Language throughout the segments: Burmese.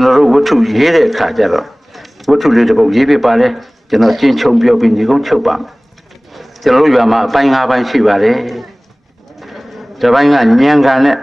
ကျွန်တော်တို့ဝတ္ထုရေးတဲ့အခါကျတော့ဝတ္ထုလေးတစ်ပုဒ်ရေးပြပါလေကျွန်တော်ကျင်းချုံပြောပြီးညီကုန်းချုပ်ပါမယ်ကျွန်တော်တို့ရွာမှာအပိုင်း၅ပိုင်းရှိပါတယ်တစ်ပိုင်းကညံခံနဲ့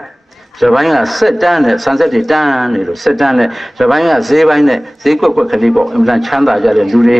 တစ်ပိုင်းကစက်တန်းနဲ့ဆန်ဆက်တွေတန်းနေလို့စက်တန်းနဲ့တစ်ပိုင်းကဈေးပိုင်းနဲ့ဈေးကွက်ကွက်ကလေးပေါ့အင်မတန်ချမ်းသာကြတဲ့လူတွေ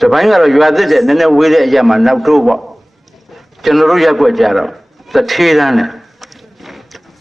တစ်ပိုင်းကတော့ရွာသစ်တဲ့နည်းနည်းဝေးတဲ့အရာမှာနောက်တိုးပေါ့ကျွန်တော်တို့ရက်ွက်ကြတော့တထေးတန်းနဲ့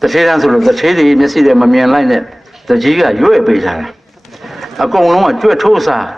တထေးတန်းဆိုလို့တထေးတွေမျက်စိတွေမမြင်လိုက်နဲ့ တကြီးကရွဲ့ပေးထားတာအကုန်လုံးကကြွက်ထိုးစား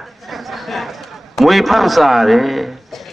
မွေဖန့်စားတယ်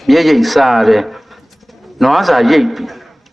မြေရိတ်စားတယ်နွားစာရိတ်ပြီး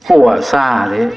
ပို့ကစားတယ်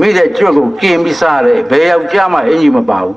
မိတဲ့ကြွက်ကိုกินပြီးစားတယ်ဘယ်ယောက်ျားမှအင်ကြီးမပါဘူး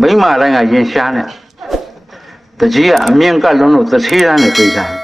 မိန်းမတိုင်းကရင်ရှားနေတကြီးကအမြင်ကလုံးလို့တထေးတန်းနဲ့ပြေးထားတယ်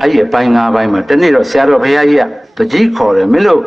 အဲ့ဒီအပိုင်း၅ပိုင်းမှာတနေ့တော့ဆရာတော်ဘုရားကြီးကတကြီးခေါ်တယ်မင်းတို့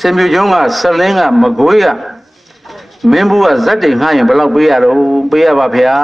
စင်မြူကျုံးကဆလင်းကမကွေးက မင်းဘူးကဇက်တိန်ငှားရင်ဘယ်လောက်ပေးရတော့ပေးရပါဗျာ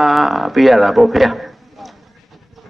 ပေးရတာပေါ့ဗျာ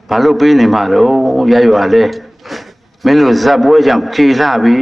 ဘာလို့ပေးနေမှာတော့ရရွာလဲမင်းတို့ဇက်ပွဲကြောင့်ခြေလှပြီ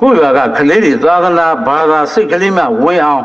ကိုရွာကကလေးတွေသွားကလားဘာသာစိတ်ကလေးမှဝင်အောင်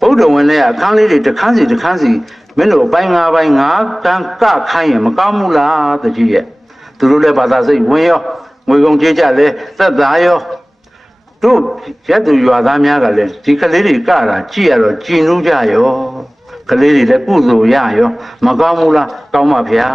ဗုဒ္ဓဝင်တဲ့အခန်းလေးတွေတစ်ခန်းစီတစ်ခန်းစီမင်းတို့အပိုင်း၅ပိုင်း၅တန်းကခိုင်းရင်မကောင်းဘူးလားတကြီးရဲ့သူတို့လည်းဘာသာစိတ်ဝင်ရောငွေကုန်ကြေးကြလဲသက်သာရော တို့ရက်သူရွာသားများကလည်းဒီကလေးတွေကတာကြည့်ရတော့ကြည်နူးကြရောကလေးတွေလည်းကုသိုလ်ရရောမကောင်းဘူးလားကောင်းပါဗျာ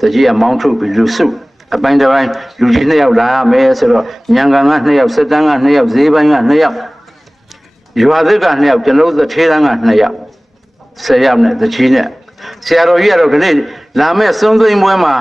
တကြီးကမောင်းထုတ်ပြီးလူစုအပိုင်းတစ်ပိုင်းလူကြီးနှစ်ယောက်လာရမယ်ဆိုတော့ညံကန်ကနှစ်ယောက်စက်တန်းကနှစ်ယောက်ဈေးပိုင်းကနှစ်ယောက်ရွာသစ်ကနှစ်ယောက်ကျွန်တော်တို့သေတန်းကနှစ်ယောက်ဆယ်ယောက်နဲ့တချီနဲ့ဆရာတော်ကြီးကတော့ခဏလာမဲ့စွန်းသိမ်းပွဲမှာ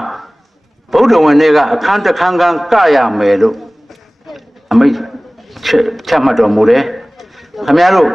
ဗုဒ္ဓဝင်တွေကအခန်းတစ်ခန်းခန်းကရမယ်လို့ အမိတ်ချက်ချက်မှတ်တော်မူတယ်ခမရတို့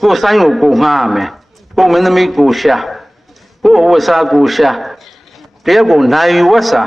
ကိုယ်ဆိုင်ကိုကိုငှားရမယ်ကိုမင်းသမီးကိုရှာကိုအဝတ်စားကိုရှာတရက်ကိုနိုင်ဝတ်စာ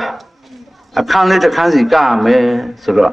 အခန်းလေးတစ်ခန်းစီကရမယ်ဆိုတော့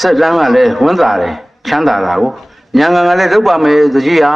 စက်တန်းကလည်းဝန်တာတယ်ချမ်းသာတာကိုညာငံကလည်းလုပ်ပါမယ်သကြီးဟာ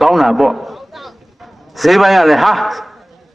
ကောင်းတာပေါ့ဈေးပိုင်းကလည်းဟာ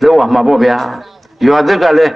လုပ်ရမှာပေါ့ဗျာရွာသစ်ကလည်း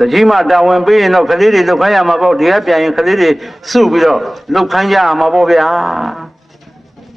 တကြီးမတာဝန်ပေးရင်တော့ကလေးတွေလုပ်ခိုင်းရမှာပေါ့ဒီကပြန်ရင်ကလေးတွေစုပြီးတော့လုပ်ခိုင်းကြရမှာပေါ့ဗျာ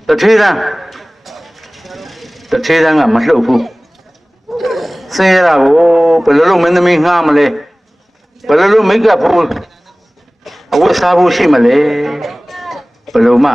တထေးတန်းတထေးတန်းကမလှုပ်ဘူးစင်းရတာကိုဘယ်လိုလုပ်မင်းသမီးငှားမလဲဘယ်လိုလုပ်မိတ်ကပ်ဖို့အဝတ်စားဖို့ရှိမလဲဘယ်လိုမှ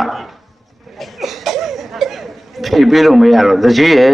ဖြည့်ပေးလို့မရတော့တကြီးရဲ့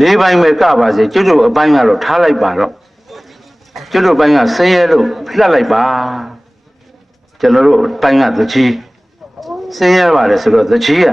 လေးပိုင်းပဲကပါစေကျွတ်တို့အပိုင်းကတော့ထားလိုက်ပါတော့ ကျွတ်တို့ပိုင်းကဆင်းရဲလို့လှက်လိုက်ပါကျွန်တော်တို့အပိုင်းကတကြီးဆင်းရဲပါတယ်ဆိုတော့တကြီးက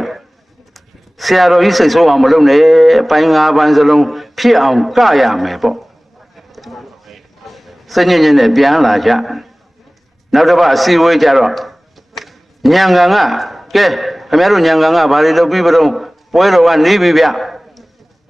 ဆရာတော်ကြီးစိတ်ဆိုးအောင်မလုပ်နဲ့အပိုင်း၅ပိုင်းစလုံးဖြစ်အောင်ကရမယ်ပေါ့စညင်ညင်နဲ့ပြန်လာကြနောက်တစ်ပတ်အစည်းအဝေးကြတော့ညံကန်ကကဲခင်ဗျားတို့ညံကန်ကဘာတွေလုပ်ပြီးပတော့ပွဲတော်ကနေပြီဗျ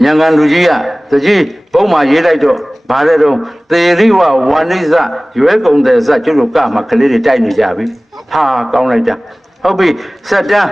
ညံကန်လူကြီးကတကြီးဘုံမှာရေးလိုက်တော့ဘာလဲတော့သေရိဝဝဏိဇရွဲကုံတဲ့ဇကျွတ်တို့ကမှကလေးတွေတိုက်နေကြပြီဟာကောင်းလိုက်တာဟုတ်ပြီစက်တန်း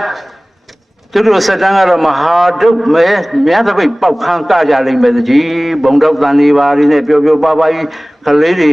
သူတို့စက်တန်းကတော့မဟာဒုတ်မဲမြတ်သပိတ်ပေါက်ခန်းကကြလိမ့်မယ်တကြီးဘုံတော့တန်နေပါလိနဲ့ပျော်ပျော်ပါပါကြီးကလေးတွေ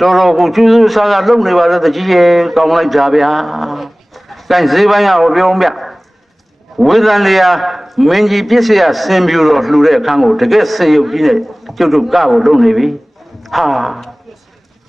တော်တော်ကိုကျူးကျူးဆာဆာလုပ်နေပါတော့တကြီးရေကောင်းလိုက်ကြဗျာတိုင်းဈေးပိုင်းကဟောပြောအောင်ဗျ ဝေဒန်လျာမင်းကြီးပြည့်စရာဆင်ပြူတော့လှူတဲ့အခန်းကိုတကယ်စေရုပ်ကြီးနဲ့ကျုပ်တို့ကကိုလုပ်နေပြီဟာ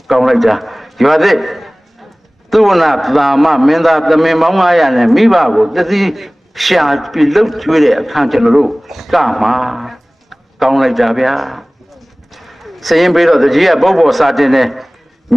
ကောင်းလိုက်တာရွာတဲ့သူဝနာသာမမင်းသားသမင်ပေါင်း900နဲ့မိဘကိုတသိရှာပြီးလှုပ်ကျွေးတဲ့အခန်းကျွန်တော်တို့ကမှာကောင်းလိုက်တာဗျာစရင်ပေးတော့တကြီးကပုပ်ပေါ်စာတင်တယ်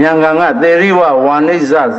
ညံကန်ကသေရိဝဝါနိဇဇတ်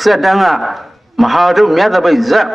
စက်တန်းကမဟာတို့မြတ်တပိတ်ဇက်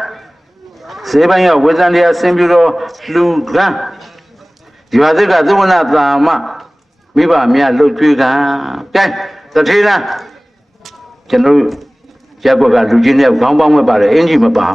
ဈေးပိုင်းကဝေဇန်တရားဆင်ပြတော်လူကန်းရွာသစ်ကသုဝနာသာမမိဘများလှုပ်ကြွေးကံကဲတထေးလားကျွန်တော်ရက်ကွက်ကလူကြီးနဲ့ခေါင်းပေါင်းဝက်ပါတယ်အင်ကြီးမပါ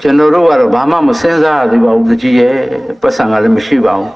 ကျွန်တော်တို့ကတော့ဘာမှမစင်စားရသေးပါဘူးတကြီးရဲ့ပတ်စံကလည်းမရှိပါဘူး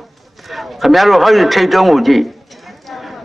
ခမရတို့ဟောဒီထိတ်တုံးကိုကြည့်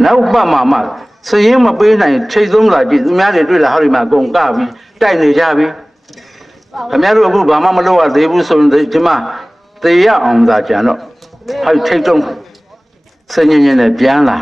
နောက်ပတ်မှာမှစရင်မပေးနိုင်ထိတ်ဆုံးလာကြည့်သူများတွေတွေ့လာဟောဒီမှာအကုန်ကပြီးတိုက်နေကြပြီ ခမရတို့အခုဘာမှမလုပ်ရသေးဘူးဆိုရင်ဒီမှာသေရအောင်သာကြံတော့ဟောဒီထိတ်တုံးစင်ញင်ញင်နဲ့ပြန်လာ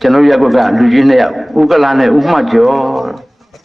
ကျွန်တော်ရက်ကွက်ကလူကြီးနှစ်ယောက်ဥက္ကလာနဲ့ဥမှတ်ကျော်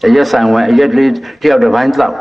အရက်ဆိုင်ဝင်အရက်လေးတယောက်တစ်ပိုင်းတော့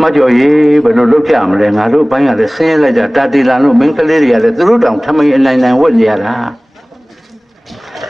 မကြော်ရေးဘယ်လိုလုပ်ကြမလဲငါတို့ဘိုင်းကလည်းဆင်းရဲလိုက်ကြတာတီလာလို့မင်းကလေးတွေကလည်းသူတို့တောင်ထမိန်အနိုင်နိုင်ဝတ်နေရတာ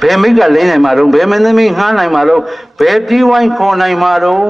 ဘယ်မိတ်ကလိမ့်နိုင်မှာတော့ဘယ်မင်းသမီးငှားနိုင်မှာတော့ဘယ်တီးဝိုင်းခေါ်နိုင်မှာတော့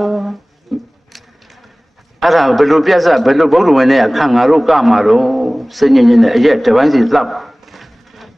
အဲ့ဒါဘယ်လိုပြတ်ဆက်ဘယ်လိုဘုဒ္ဓဝင်နဲ့အခန့်ငါတို့ကမှာတော့စိတ်ညစ်ညစ်နဲ့အရက်တစ်ပိုင်းစီလောက်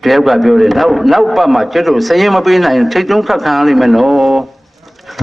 တယောက်ကပြောတယ်နောက်နောက်ပတ်မှာကျွတ်တို့စရင်မပေးနိုင်ရင်ထိတ်တုံးခတ်ခံရလိမ့်မယ်နော်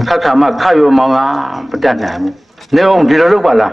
ခတ်ခါမှခတ်ရောမောင်းကမတတ်နိုင်ဘူးနေအောင်ဒီလိုလုပ်ပါလား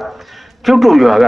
ကျွတ်တို့ရွာက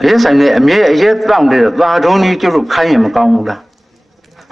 အရက်ဆိုင်နဲ့အမြဲအရက်တောင့်တယ်သာထုံးကြီးကျွတ်တို့ခိုင်းရင်မကောင်းဘူးလား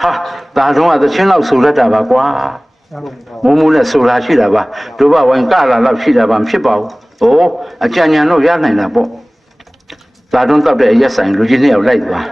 ဟာသာထုံးကသချင်းလောက်ဆိုရတတ်တာပါကွာ မုံမူနဲ့ဆိုတာရှိတာပါဒုဘဝိုင်ကလာလောက်ရှိတာပါမဖြစ်ပါဘူးဟိုအကြံဉာဏ်တော့ရနိုင်တာပေါ့သာတွန်းတောက်တဲ့အရက်ဆိုင်လူကြီးနှစ်ယောက်လိုက်သွား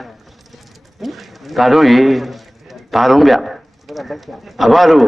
သာတွန်းရေဘာတော့ဗျအဘတို့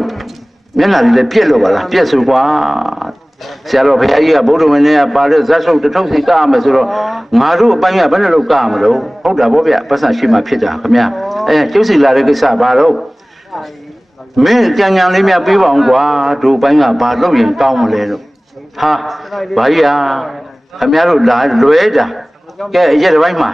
မျက်နှာလေးလည်းပြက်လို့ပါလားပြက်ဆိုကွာဆရာတော်ဘုရားကြီးကဗုဒ္ဓဝင်နဲ့ပါတဲ့ဇတ်ဆုပ်တစ်ထုပ်စီကားမယ်ဆိုတော့ငါတို့အပိုင်းကဘယ်နဲ့လို့ကားမလို့ဟုတ်တာဗောဗျပတ်စံရှိမှဖြစ်တာခင်ဗျာအဲကျုပ်စီလာတဲ့ကိစ္စဘာတော့ မင်းကြံကြံလေးများပြေးပါအောင်ကွာဒိုပိုင်းကဘာလုပ်ရင်ကောင်းမလဲလို့ဟာဘာကြီးဟာခမရတို့လာလွဲတာကဲရက်တစ်ပိုင်းမှာ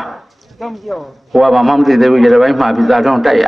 ဟိုကဘာမှမသိသေးဘူးရက်တစ်ပိုင်းမှာပြီးသားတော့တိုက်ရ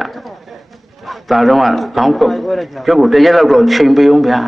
သားတော့ကခေါင်းကုတ်ကျုပ်ကတရက်လောက်တော့ချိန်ပေးအောင်ဗျာ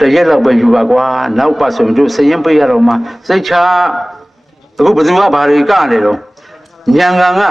တရက်လောက်ပဲယူပါကွာနောက်ပတ်ဆိုရင်တို့စရင်ပေးရတော့မှစိတ်ချအခုဘယ်သူကဘာတွေကနေတော့ညံကန်က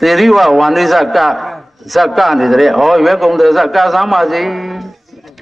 သေရိဝဝန္ဒိဇက ဇက်ကနေတဲ့ဩရွယ်ကုန်တဲ့ဇက်ကစားပါစေ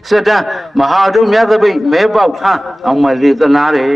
စတန်မဟာတို့မြတ်သပိတ်မဲပေါက်ခန်းအောင်မလေးသနာတယ်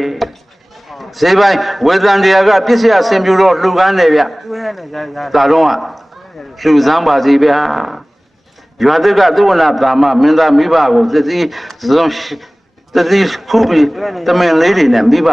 ဈေးပိုင်းဝေဒန်တရားကပြစ်စရာဆင်ပြူတော့လှူကန်းတယ်ဗျသာတော့ကလှူစမ်းပါစေဗျာရွာသက်ကသုဝနာတာမမင်းသားမိဘကိုသတိဇွန်သတိခုပြီးတမင်လေးတွေနဲ့မိဘ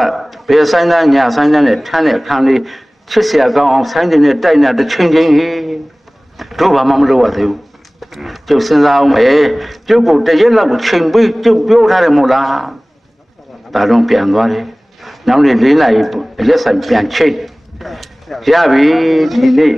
ဘယ်ဆိုင်သားညာဆိုင်သားနဲ့ထမ်းတဲ့အခန်းလေးချစ်စရာကောင်းအောင်ဆိုင်းတဲ့နဲ့တိုက်နေတာတစ်ချိန်ချင်းဟေး တို့ဘာမှမလုပ်ရသေးဘူးကျုပ်စဉ်းစားအောင်ပဲကျုပ်ကိုတရက်လောက်ကိုချိန်ပေးကျုပ်ပြောထားတယ်မို့လားဒါတော့ပြန်သွားတယ်နောက်နေ့၄နာရီလက်ဆိုင်ပြန်ချိန်ရပြီဒီနေ့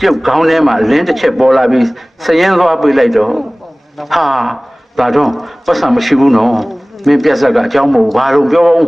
ကျုပ်ခေါင်းထဲမှာလင်းတစ်ချက်ပေါ်လာပြီးစရင်သွားပြေးလိုက်တော့ဟာဒါတော့ပတ်စံမရှိဘူးနော်မင်းပြက်ဆက်ကအကြောင်းမဟုတ်ဘာလို့ပြောအောင်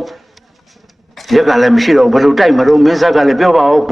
ရက်ကလည်းမရှိတော့ဘယ်လိုတိုက်မလို့မင်းဆက်ကလည်းပြောပါဦး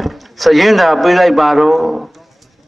စရင်သာပြေးလိုက်ပါတော့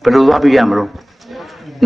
ဘယ်လိုသွားပြေးရမလို့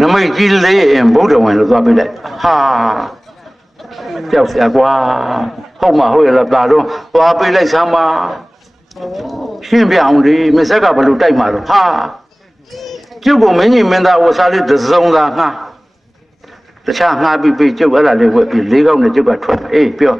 နမိတ်ကြီးလေးရင်ဗုဒ္ဓဝင်လို့သွားပြေးလိုက်ဟာကြောက်စရာကွာဟုတ်မှာဟုတ်ရလားဒါတော့သွားပြေးလိုက်စမ်းပါရှင်းပြအောင်ဒီမင်းဆက်ကဘယ်လိုတိုက်မှာတော့ဟာကျုပ်ကမင်းကြီးမင်းသားဝစားလေးတစ်စုံသာငှားတခြားငှားပြီးပြီးကျုပ်အဲ့ဒါလေးဝက်ပြီးလေးကောက်နဲ့ကျုပ်ကထွက်အေးပြော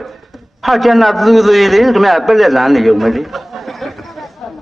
ဟာကျန်တာသူသေးလေးခင်ဗျပက်လက်လန်းနေုံမလေး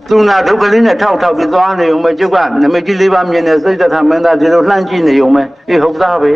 သူနာဒုက္ခလေးနဲ့ထောက်ထောက်ပြီးသွားနေုံပဲကျုပ်ကနမိတ်ကြီးလေးပါမြင်နေစိတ်တထမင်းသားဒီလိုလှမ်းကြည့်နေုံပဲအေးဟုတ်သားပဲ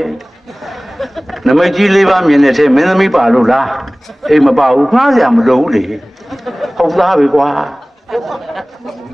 နမိတ်ကြီးလေးပါမြင်နေတဲ့မင်းသမီးပါလို့လားအေးမပါဘူးငှားစရာမလိုဘူးလေဟုတ်သားပဲကွာ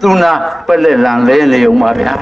သူနာပက်လက်လန်းလဲနေုံပါဗျာ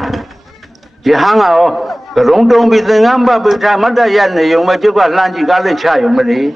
ယဟန်ကရောကရုံတုံးပြီးသင်္ကန်းပတ်ပိဋမတ္တရနေုံပဲကျုပ်ကလှမ်းကြည့်ကားလေးချယုံမလေး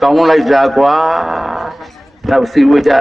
ကောင်းလိုက်တာကွာနောက်စီဝေးကြ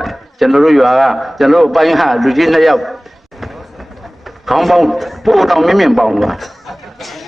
ကျွန်တော်တို့ရွာကကျွန်တော်တို့အပိုင်းဟာလူကြီးနှစ်ယောက်ခေါင်းပေါင်းပို့တော်မြင့်မြင့်ပေါင်းသွား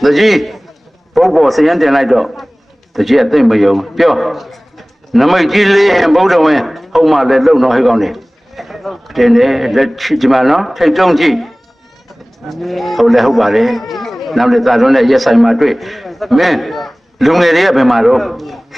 တကြီးပုပ်ပေါ်စရင်တင်လိုက်တော့တကြီးအသိမယုံပြောနမိတ်ကြီးလေးရင်ဗုဒ္ဓဝင်ဟုတ်မှလည်းလုံတော့ဟဲ့ကောင်းနေတင်တယ်လက်ချစ်ကြမှာနော်ထိတ်တုံးကြည့်ဟုတ်လဲဟုတ်ပါလေနောက်လေသာတော့နဲ့ရက်ဆိုင်မှာတွေ့မင်း လူငယ်တွေကဘယ်မှာတော့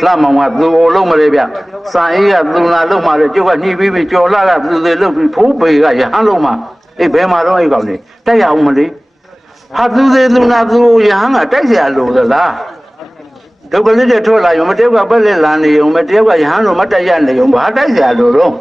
လှမောင်ကသူ့အိုလုံးမလဲဗျစံအေးကသူနာလုံးမှာလေကျုပ်ကနှီးပြီးပြီးကြော်လာကသူသေးလုံးပြီးဖိုးပေကရဟန်းလုံးမှာအေးဘယ်မှာတော့အဲ့ကောင်နေတိုက်ရအောင်မလေးဟာသူသေးသူနာသူရဟန်းကတိုက်เสียလို့သလားဒုက္ခလေးတွေထွက်လာရောမတယောက်ကပက်လက်လာနေုံမတယောက်ကရဟန်းလိုမတက်ရနေုံဘာတိုက်เสียလို့တော့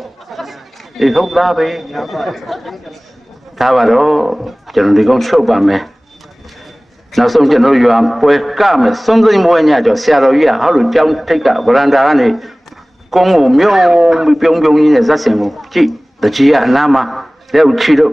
အေးဟုတ်သားပဲဒါပါတော့ကျွန်တော်ဒီကောင်ချုပ်ပါမယ် နောက်ဆုံးကျွန်တော်ရွာပွဲကမယ်စွန်းသိမ့်ပွဲညကျော်ဆရာတော်ကြီးကဟောလို့ကြောင်းထိတ်ကဗရန်ဒါကနေကုန်းကိုမြုံပြီးပြုံးပြုံးကြီးနဲ့ဇက်စင်ကိုကြည့်တကြီးကအနားမှာလက်ဦးချီတော့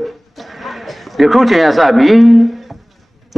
ယခုချိန်ရစပြီ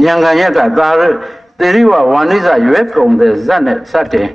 ညံခံရက်ကသာရတေရိဝဝန္နိစရွယ်ကုံတဲ့ဇက်နဲ့စတဲ့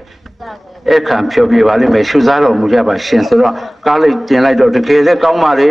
အခါဖြောပြပါလိမ့်မယ်ရှုစားတော်မူကြပါရှင်ဆိုတော့ကားလေးတင်လိုက်တော့တကယ်လည်းကောင်းပါလေ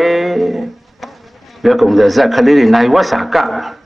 ရွယ်ကုံတဲ့ဇက်ကလေးတွေနိုင်ဝတ်စာကပြီး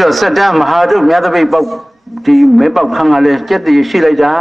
တော့စက်တန်းမဟာတို့မြတ်တပိတ်ပေါက်ဒီမဲပေါက်ခန်းကလည်းကြက်တည်ရှိလိုက်တာ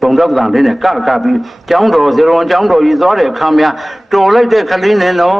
ပုံတော့တန်လေးနဲ့ကကပြီးကျောင်းတော်ဇေရွန်ကျောင်းတော်ကြီးသွားတဲ့အခါများတော်လိုက်တဲ့ခလေးနဲ့နော်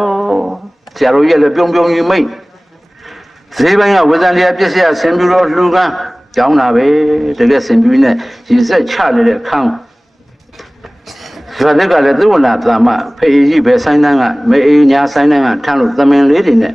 ဆရာတော်ကြီးလည်းပြုံးပြုံးကြီးမိတ်ဈေးပိုင်းကဝဇန်လျာပြည့်စရာဆင်ပြူတော်လှူကန်းကျောင်းတာပဲတကယ်ဆင်ပြူနဲ့ရည်ဆက်ချနေတဲ့ခန်းဇာတက်ကလည်းသူ့ဝနာသာမဖေးကြီးပဲဆိုင်တန်းကမေအေးညာဆိုင်တန်းကထမ်းလို့သမင်လေးတွေနဲ့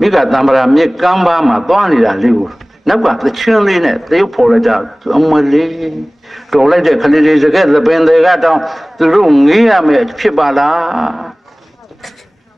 မိကတံပရာမြစ်ကမ်းပါမှာသွားနေတာလေးကိုနောက်ကသချင်းလေးနဲ့သေဖို့ပေါ်လိုက်တာအမလေးတော်လိုက်တဲ့ခလေးလေးစကဲသပင်တွေကတောင်းသူတို့ငေးရမယ်ဖြစ်ပါလား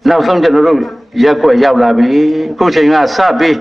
နောက်ဆုံးကျွန်တော်တို့ရက်ွက်ရောက်လာပြီခုချိန်ကစပြီး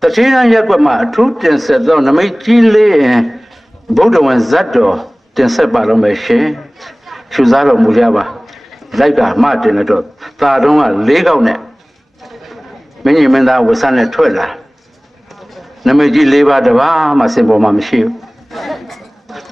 တတိယရက်ွက်မှာအထူးတင်ဆက်သောနမိတ်ကြီးလေးရင်ဗုဒ္ဓဝင်ဇတ်တော်တင်ဆက်ပါတော့မယ်ရှင်ရှုစားတော်မူကြပါလိုက်ကမှတင်တော့ตาတုံးက၄ခေါက်နဲ့ မင်းကြီးမင်းသားဝဆန်းနဲ့ထွက်လာနမိတ်ကြီး၄ပါးတပါးမှစင်ပေါ်မှာမရှိဘူး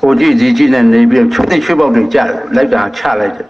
ဟိုကြည့်ဒီကြည့်နဲ့နေပြီးချွတ်တဲ့ချွတ်ပေါက်တွေကြလိုက်ကချလိုက်တယ်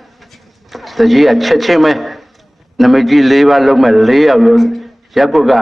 တကြီးကချက်ချင်းပဲနမိတ်ကြီး၄ပါးလုံးမဲ့၄ယောက်ရောရက်ကွက်က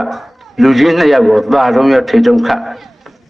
လူကြီး၂ယောက်ကိုตาတုံးရထိတ်တုံးခတ်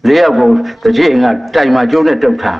၄ယောက်ကိုတကြီးကတိုင်မှာကျိုးနဲ့တုတ်ထား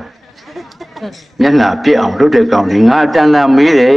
မျက်နှာပြက်အောင်လုပ်တဲ့ကောင်ဒီငါတန်တန်မေးတယ်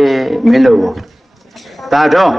မင်းတို့ကိုဒါတော့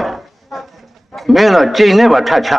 မင်းတော့ကြိမ်နဲ့ပါထချ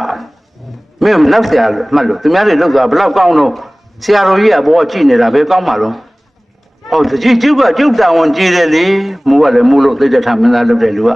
မင်းနောက်ဆရာမှတ်လို့သူများတွေလောက်သွားဘလောက်ကောင်းတော့ဆရာတော်ကြီးကဘောကြည့်နေတာပဲကောင်းပါတော့ဟောတကြီးကျုပ်ကကျုပ်တာဝန်ကြီးတယ်လေမူကလည်းမူလို့သိတဲ့ထမင်းသားလုပ်တဲ့လူက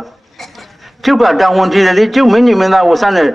ကျုပ်ကတာဝန်ကြီးတယ်လေကျုပ်မင်းကြီးမင်းသားဝဆန်းတဲ့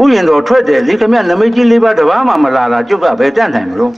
ဥယျာဉ်တော်ထွက်တယ်လေခမရနမိတ်ကြီးလေးပါးတပားမှမလာတာကျုပ်ကဘယ်တတ်နိုင်မလို့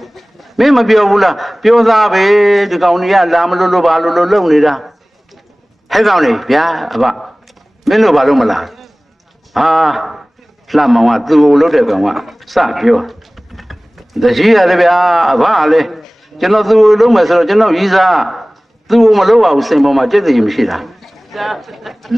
မင်းမပြောဘူးလားပြောသားပဲဒီကောင်ကြီးကလာမလို့လို့ဘာလို့လို့လုံနေတာဟဲ့ကောင်နေဗျာအဘမင်းတို့ဘာလို့မလာ ဟာလှမောင်ကသူ့ကိုလုပ်တဲ့ကောင်ကစပြောတကြီးရတယ်ဗျာအဘကလည်းကျွန်တော်သူ့ကိုလုပ်မယ်ဆိုတော့ကျွန်တော်ရီးစားသူ့ကိုမလုပ်ပါဘူးစိန်ပေါ်မှာကြက်တည်မရှိတာ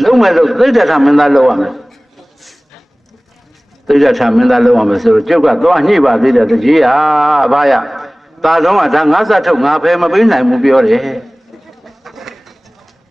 လုံးမယ်လို့သိတဲ့ထမင်းသားလုပ်ရမယ်သိတဲ့ထမင်းသားလုပ်ရမယ်ဆိုတော့ကျုပ်ကသွားညှိပါသေးတယ်တကြီးဟာအဘရตาတော့ကဒါငါးစထုတ်ငါဖယ်မပေးနိုင်ဘူးပြောတယ်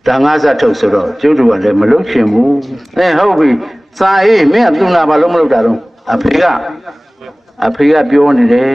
ဒါငါးစထုတ်ဆိုတော့ကျုပ်တို့ကလည်းမလုပ်ချင်ဘူးအဲဟုတ်ပြီ စာအေးမင်းကသူနာဘာလို့မလုပ်တာတော့အဖေကအဖေကပြောနေတယ်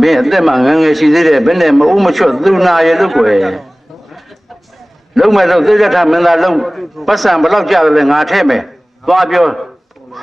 မင်းအသက်မှငယ်ငယ်ရှိသေးတယ်ဘယ်နဲ့မအုံမချွတ်သူနာရဲ့လို့ကွယ်လုံးမဲ့လို့သိကြထမင်းသားလုံးပတ်စံဘယ်လောက်ကြတယ်လဲငါထဲ့မယ်သွားပြော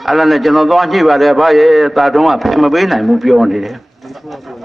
အဲ့ဒါနဲ့ကျွန်တော်သွားညှိပါတယ်ဗျာရဲ့တာတုံးကဖယ်မပေးနိုင်ဘူးပြောနေတယ်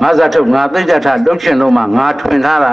ငါစားထုတ်ငါသိကြထလုတ်ချင်လို့မှငါထွင်ထားတာ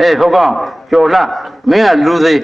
အေးဟုတ်ကောကျော်လာမင်းကလူသေး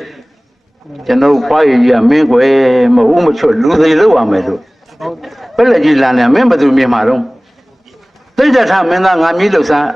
ကျွန်တော်ဖွားရည်ကြီးကမင်းကွယ်မဟုတ်မချွတ်လူသေးလောက်ရမယ်လို့ပက်လက်ကြီးလမ်းနေမင်းဘယ်သူမြင်မှာတော့သိကြထမင်းသားငါမြည်လို့စား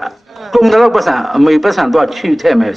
ကုံတော့ပတ်စံအမေပတ်စံတော့ချိထဲ့မယ်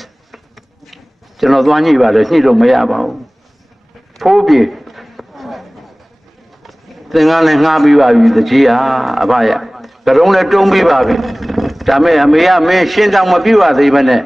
ကျွန်တော်သွားညှိပါလေညှိလို့မရပါဘူးဖိုးပြေသင်္ကန်းလည်းငှားပြီးပါပြီတကြီးဟာအဖရကရုံးလည်းတုံးပြီးပါပြီဒါမဲ့အမေကမင်းရှင်းတောင်မပြပါသေးပဲနဲ့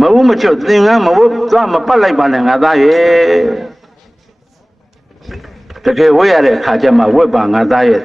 မဟုတ်မချွတ်သင်္ကန်းမဟုတ်သွားမပတ်လိုက်ပါနဲ့ငါသားရဲ့တကယ်ဝတ်ရတဲ့အခါကျမှဝတ်ပါငါသားရဲ့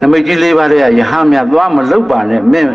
နမိတ်ကြီးလေးပါးတဲ့ရဟန်းများသွားမလုတ်ပါနဲ့မင်း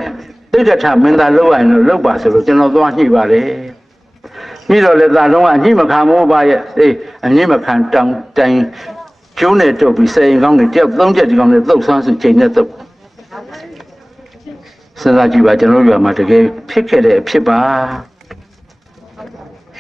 တိတ်တထမင်းသားလောက်ရင်လို့လုတ်ပါဆိုလို့ကျွန်တော်သွားညှိပါတယ်ညှိတော့လေသားလုံးကအညှိမခံမိုးပါရဲ့အေးအညှိမခံတောင်တိုင်ကျုံးနဲ့တုတ်ပြီးစေရင်ကောင်းနေတယောက်သုံးချက်ဒီကောင်းနဲ့သုတ်ဆန်းစုချိန်နဲ့သုတ် စဉ်းစားကြည့်ပါကျွန်တော်တို့ရွာမှာတကယ်ဖြစ်ခဲ့တဲ့အဖြစ်ပါ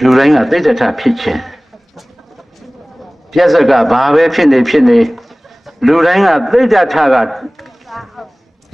လူတိုင်းကတိတ်တထဖြစ်ခြင်းပြက်ဆက်ကဘာပဲဖြစ်နေဖြစ်နေလူတိုင်းကတိတ်တထက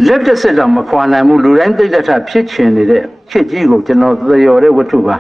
လက်တစ်စစ်တော့မခွာနိုင်ဘူးလူတိုင်းတိတ်တထဖြစ်ခြင်းနေတဲ့ဖြစ်ကြီးကိုကျွန်တော်သရော်တဲ့ဝတ္ထုပါ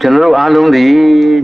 ကျွန်တော်တို့အားလုံးဒီ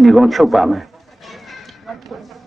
ညီကောင်ချုပ်ပါမယ်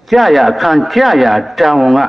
ကြာရခံကြာရတန်ဝန်က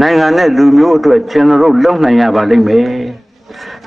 နိုင်ငံနဲ့လူမျိုးအတွက်ကျွန်တော်တို့လုံနိုင်ရပါလိမ့်မယ်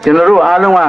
ကျွန်တော်တို့အားလုံးက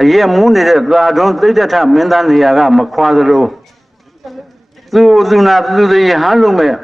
အရက်မူးနေတဲ့သာတွန်းသိတ္တထမင်းသားနေရာကမခွာသလိုသူသူနာသူတွေဟမ်းလို့မဲ့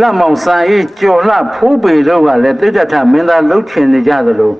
လက်မောင်စာရေးကြော်လှဖိုးပေတော့ကလည်းသိတ္တထမင်းသားလှုပ်ချင်နေကြသလို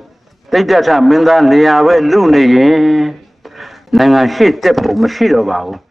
သိတ္တထမင်းသားနေရာပဲလူနေရင်နိုင်ငံရှိတက်ဖို့မရှိတော့ပါဘူး